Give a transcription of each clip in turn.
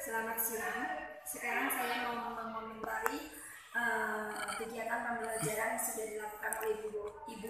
Selamat siang. Sekarang saya mau mengomentari uh, kegiatan pembelajaran yang sudah dilakukan oleh Ibu, Ibu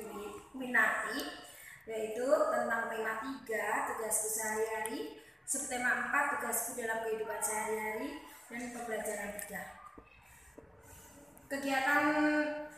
Winati, yaitu tentang tema 3, tugasku sehari-hari, subtema 4, tugasku dalam kehidupan sehari-hari, dan pembelajaran 3. Kegiatan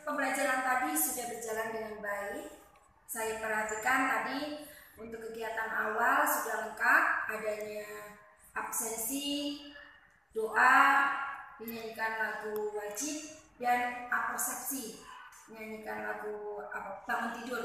pembelajaran tadi sudah berjalan dengan baik. Saya perhatikan tadi untuk kegiatan awal sudah lengkap, adanya absensi, doa, menyanyikan lagu wajib, dan apersepsi, menyanyikan lagu apa, bangun tidur.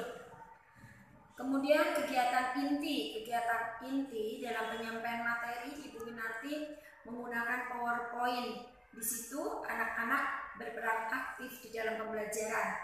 Kemudian kegiatan inti, kegiatan inti dalam penyampaian materi Ibu Winarti menggunakan PowerPoint. Di situ anak-anak berperan aktif di dalam pembelajaran.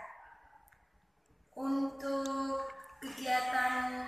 Untuk kegiatan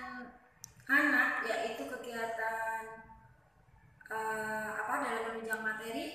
anak yaitu kegiatan menunjang materi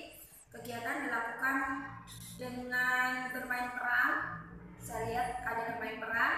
kegiatan dilakukan dengan bermain peran. Saya lihat ada bermain peran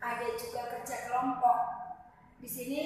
ada juga kerja kelompok. Di sini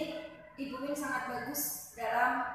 ibu Min sangat bagus dalam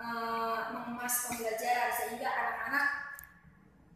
uh, mengemas pembelajaran sehingga anak-anak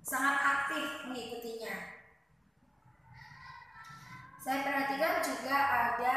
sangat aktif mengikutinya. Saya perhatikan juga ada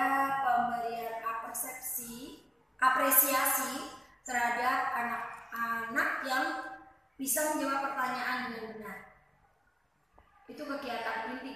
anak-anak yang bisa menjawab pertanyaan dengan benar. Itu kegiatan inti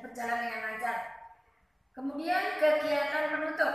berjalan dengan lancar. Kemudian kegiatan penutup.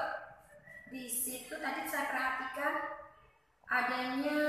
Di situ tadi saya perhatikan adanya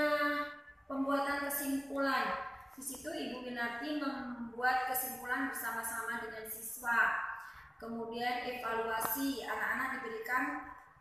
pembuatan kesimpulan. Di situ Ibu Winarti membuat kesimpulan bersama-sama dengan siswa. Kemudian evaluasi anak-anak diberikan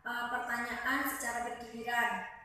uh, pertanyaan secara bergiliran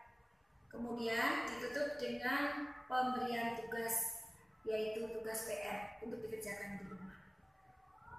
Kemudian ditutup dengan pemberian tugas yaitu tugas PR untuk dikerjakan di rumah.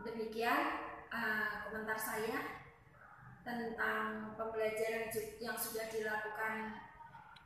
Demikian uh, komentar saya tentang pembelajaran yang sudah dilakukan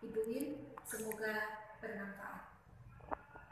Ibu Win. Semoga bermanfaat.